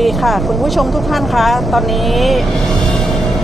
ดีค่ะ คุณผู้ชมทุกท่านคะ ตอนนี้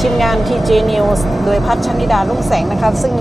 ทีมงาน TJ News โดยพัชชนิดาลุ่งแสงนะคะ ซึ่ง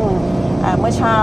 เมื่อเช้า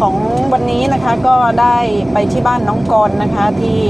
ของวันนี้นะคะก็ได้ไปที่บ้านน้องกรนะคะที่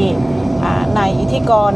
นายอิทธิกร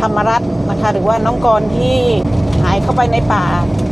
ธรรมรัตน์นะคะหรือว่าน้องกรที่หายเข้าไปในป่า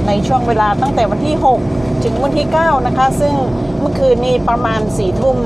ในช่วงเวลาตั้งแต่วันที่ 6 ถึงวันที่ 9 นะคะ ซึ่งเมื่อคืนนี้ประมาณ4ี่ทุ่ม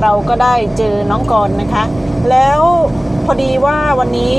เราก็ได้เจอน้องกรนะคะ แล้ว พอดีว่าวันนี้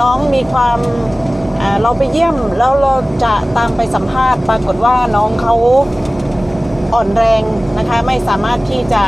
น้องมีความเราไปเยี่ยมแล้วเราจะตามไปสัมภาษณ์ ปรากฏว่าน้องเขาอ่อนแรงนะคะไม่สามารถที่จะ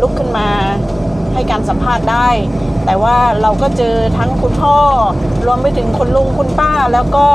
ลุกขึ้นมาให้การสัมภาษณ์ได้ แต่ว่าเราก็เจอทั้งคุณพ่อรวมไปถึงคุณลุงคุณป้าแล้วก็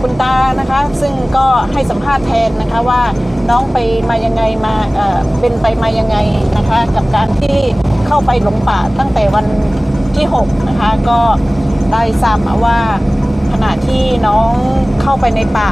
คุณตานะคะ ซึ่งก็ให้สัมภาษณ์แทนนะคะว่าน้องไปมายังไงมาเอ่อเป็นไปมายังไงนะคะ กับการที่ เข้าไปหลงป่าตั้งแต่วันที่ 6 นะคะ ก็ได้ทราบมาว่าขณะที่น้องเข้าไปในป่า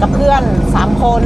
กับเพื่อน 3 คน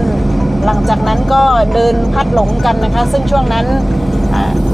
หลังจากนั้นก็เดินพัดหลงกันนะคะ ซึ่งช่วงนั้น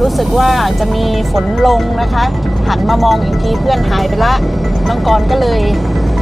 รู้สึกว่าจะมีฝนลงนะคะ หันมามองอีกทีเพื่อนหายไปละน้องกรณ์ก็เลย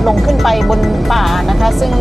ลงขึ้นไปบนป่านะคะ ซึ่ง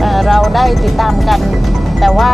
เเราได้ติดตามกัน แต่ว่า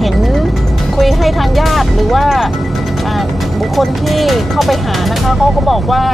เห็น คุยให้ทางญาติหรือว่าบุคคลที่เข้าไปหานะคะเขาก็บอกว่า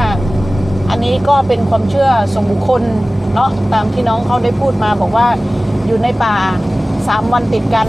อันนี้ก็เป็นความเชื่อส่วนบุคคลเนาะตามที่น้องเขาได้พูดมาบอกว่าอยู่ในป่าสามวันติดกัน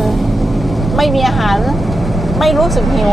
ไม่มีอาหารไม่รู้สึกหิว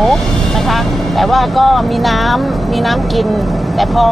นะคะ แต่ว่าก็มีน้ำมีน้ำกิน แต่พอ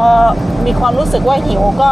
มีความรู้สึกว่าหิวก็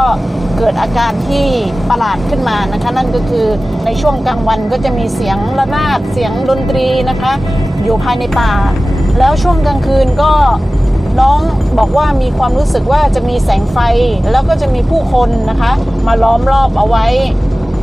เกิดอาการที่ประหลาดขึ้นมานะคะ นั่นก็คือในช่วงกลางวันก็จะมีเสียงระนาดเสียงดนตรีนะคะ อยู่ภายในป่า แล้วช่วงกลางคืนก็น้องบอกว่ามีความรู้สึกว่าจะมีแสงไฟแล้วก็จะมีผู้คนนะคะ มาล้อมรอบเอาไว้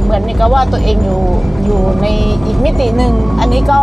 เหมือนกับว่าตัวเองอยู่อยู่ในอีกมิติหนึ่งอันนี้ก็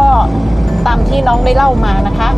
ตามที่น้องได้เล่ามานะคะ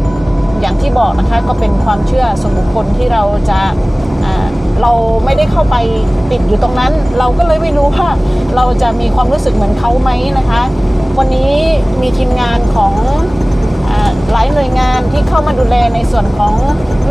อย่างที่บอกนะคะก็เป็นความเชื่อส่วนบุคคลที่เราจะ เราไม่ได้เข้าไปติดอยู่ตรงนั้น เราก็เลยไม่รู้ว่าเราจะมีความรู้สึกเหมือนเขาไหมนะคะ วันนี้มีทีมงานของอหลายหน่วยงานที่เข้ามาดูแลในส่วนของ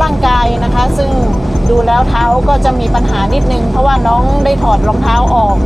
ร่างกายนะคะ ซึ่งดูแล้วเท้าก็จะมีปัญหานิดนึง เพราะว่าน้องได้ถอดรองเท้าออก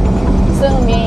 ซึ่งมี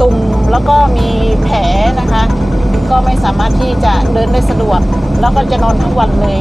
ตุ่มแล้วก็มีแผลนะคะ ก็ไม่สามารถที่จะเดินได้สะดวก แล้วก็จะนอนทั้งวันเลย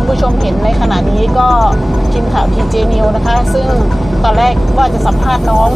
คุณผู้ชมเห็นในขณะนี้ก็ทีมข่าวทีเจนิวนะคะ ซึ่งตอนแรกว่าจะสัมภาษณ์น้อง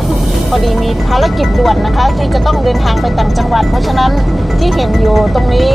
พอดีมีภารกิจด่วนนะคะ ที่จะต้องเดินทางไปต่างจังหวัด เพราะฉะนั้นที่เห็นอยู่ตรงนี้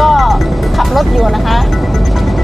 ก็ขับรถอยู่นะคะ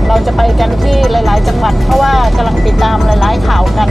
เราจะไปกันที่หลาย ๆ จังหวัด เพราะว่ากำลังติดตามหลาย ๆ ข่าวกัน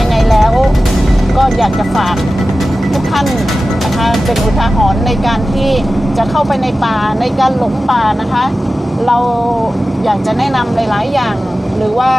ยังไงแล้ว ก็อยากจะฝากทุกท่านนะคะเป็นอุทาหรณ์ในการที่จะเข้าไปในป่าในการหลงป่านะคะ เราอยากจะแนะนำหลาย ๆ อย่าง หรือว่า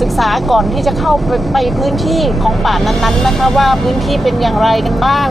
ศึกษาก่อนที่จะเข้าไปไปพื้นที่ของป่านั้นๆนะคะ ว่าพื้นที่เป็นอย่างไรกันบ้าง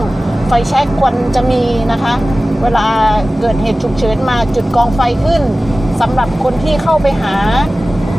ไฟแช็กควรจะมีนะคะ เวลาเกิดเหตุฉุกเฉินมาจุดกองไฟขึ้นสำหรับคนที่เข้าไปหา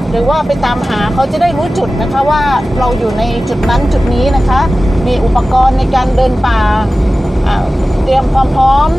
หรือว่าไปตามหาเขาจะได้รู้จุดนะคะว่าเราอยู่ในจุดนั้นจุดนี้นะคะ มีอุปกรณ์ในการเดินป่าเตรียมความพร้อม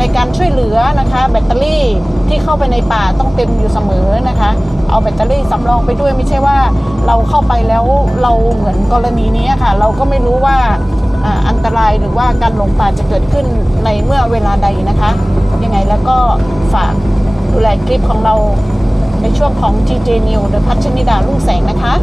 ในการช่วยเหลือนะคะ แบตเตอรี่ที่เข้าไปในป่าต้องเต็มอยู่เสมอนะคะ เอาแบตเตอรี่สำรองไปด้วยไม่ใช่ว่าเราเข้าไปแล้วเราเหมือนกรณีนี้ค่ะ เราก็ไม่รู้ว่าอันตรายหรือว่าการหลงป่าจะเกิดขึ้นในเมื่อเวลาใดนะคะ ยังไงแล้วก็ฝากดูแลคลิปของเราในช่วงของ TJ New โดยพัชนิดาลุ่งแสงนะคะ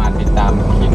มาติดตามคลิป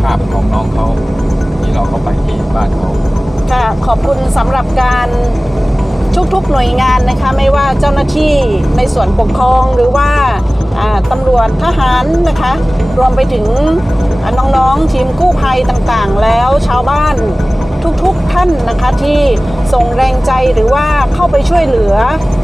ภาพของน้องเขาที่เราเข้าไปที่บ้านเขา ขอบคุณสำหรับการทุกๆหน่วยงานนะคะไม่ว่าเจ้าหน้าที่ในส่วนปกครองหรือว่าตำรวจทหารนะคะ รวมไปถึงน้องๆทีมกู้ภัยต่างๆ แล้วชาวบ้านทุกๆท่านนะคะที่ส่งแรงใจหรือว่าเข้าไปช่วยเหลือ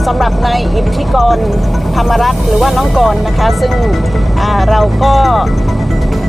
สำหรับนายอิทธิกรธรรมรัตน์หรือว่าน้องกรณ์นะคะ ซึ่งเราก็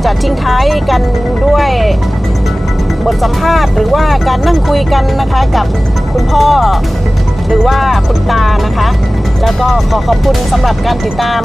จะทิ้งท้ายกันด้วย บทสัมภาษณ์หรือว่าการนั่งคุยกันนะคะกับคุณพ่อ หรือว่าคุณตานะคะ แล้วก็ขอขอบคุณสำหรับการติดตาม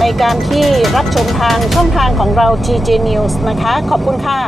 ในการที่รับชมทางช่องทางของเรา TJ News นะคะ ขอบคุณค่ะ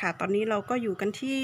ค่ะ ตอนนี้เราก็อยู่กันที่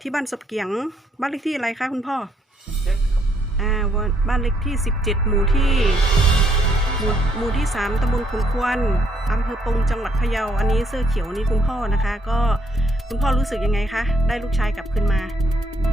ที่บ้านสบเกียงบ้านเลขที่อะไรคะคุณพ่อ อ่าวันบ้านเล็กที่ 17 หมู่ที่ หมู่หมู่ที่ 3ตำบลขุนควนอำเภอปงจังหวัดพะเยา อันนี้เสื้อเขียวนี่คุณพ่อนะคะ ก็คุณพ่อรู้สึกยังไงคะ ได้ลูกชายกลับคืนมา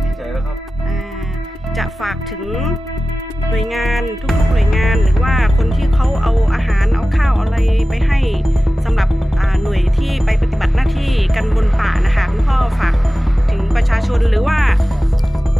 ดีใจแล้วครับ อ่าจะฝากถึงหน่วยงานทุกๆหน่วยงานหรือว่าคนที่เขาเอาอาหารเอาข้าวอะไรไปให้สำหรับอ่าหน่วยที่ไปปฏิบัติหน้าที่กันบนป่านะคะคุณพ่อฝากถึงประชาชนหรือว่า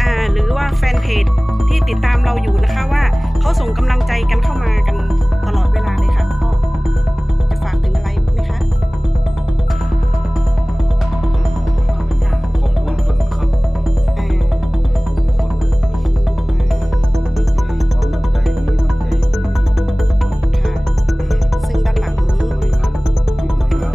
อ่าหรือว่าแฟนเพจที่ติดตามเราอยู่นะคะว่าเขาส่งกำลังใจกันเข้ามากัน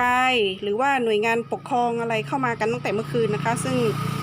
กาย หรือว่าหน่วยงานปกครองอะไรเข้ามากันตั้งแต่เมื่อคืนนะคะ ซึ่ง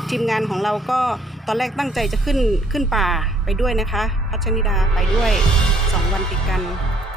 ทีมงานของเราก็ตอนแรกตั้งใจจะขึ้นขึ้นป่าไปด้วยนะคะ พัชนิดาไปด้วย 2 วันติดกัน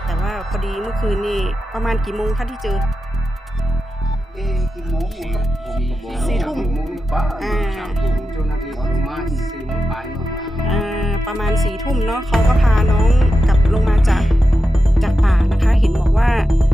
แต่ว่าพอดีเมื่อคืนนี่ประมาณกี่โมงคะที่เจอเอ๊ะกี่โมงครับผมก็บอกสี่ทุ่มกี่โมงป้าอ่าสามทุ่มเจ้าหน้าที่ประมาณสี่โมงปลายเนาะอ่าประมาณสี่ทุ่มเนาะเขาก็พาน้องกลับลงมาจากจากป่านะคะ เห็นบอกว่าอ่ากิ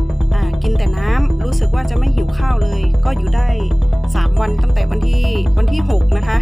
นแต่น้ำรู้สึกว่าจะไม่หิวข้าวเลย ก็อยู่ได้ 3 วันตั้งแต่วันที่วันที่ 6 นะคะ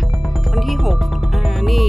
วันที่6อ่านี่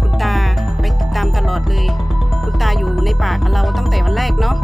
คุณตาไปติดตามตลอดเลย คุณตาอยู่ในป่ากับเราตั้งแต่วันแรกเนาะ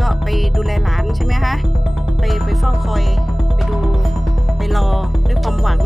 ก็ไปดูแลหลานใช่ไหมคะไปไปเฝ้าคอยไปดูไปรอด้วยความหวัง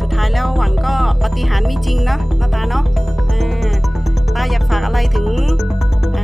สุดท้ายแล้วหวังก็ปฏิหารมีจริงเนาะนาตาเนาะตาอยากฝากอะไรถึง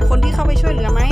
คนที่เข้าไปช่วยเหลือไหม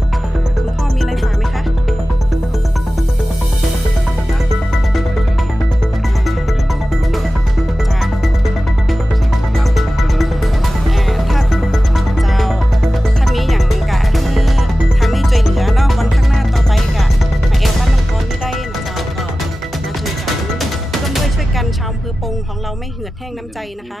งน้ำใจนะคะ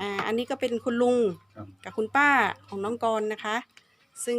อ่า อันนี้ก็เป็นคุณลุงครับ กับคุณป้าของน้องกรนะคะ ซึ่ง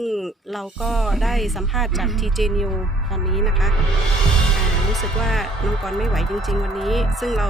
เราก็ได้สัมภาษณ์จาก TJ New ตอนนี้นะคะ อ่า รู้สึกว่าน้องกรไม่ไหวจริง ๆ วันนี้ ซึ่งเรา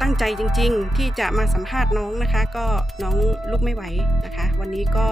ตั้งใจจริง ๆ ที่จะมาสัมภาษณ์น้องนะคะ ก็น้องลุกไม่ไหวนะคะ วันนี้ก็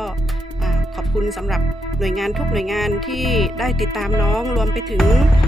อ่าขอบคุณสำหรับหน่วยงานทุกหน่วยงานที่ได้ติดตามน้องรวมไปถึงอ่าแฟน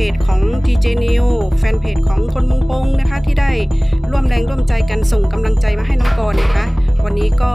เพจของ TJ New แฟนเพจของคนมุงปงนะคะ ที่ได้ร่วมแรงร่วมใจกันส่งกำลังใจมาให้น้องกรนะคะ วันนี้ก็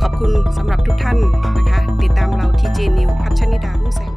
ขอบคุณสำหรับทุกท่านนะคะ ติดตามเราที่เจนิวพัชนิดารุ่งแสง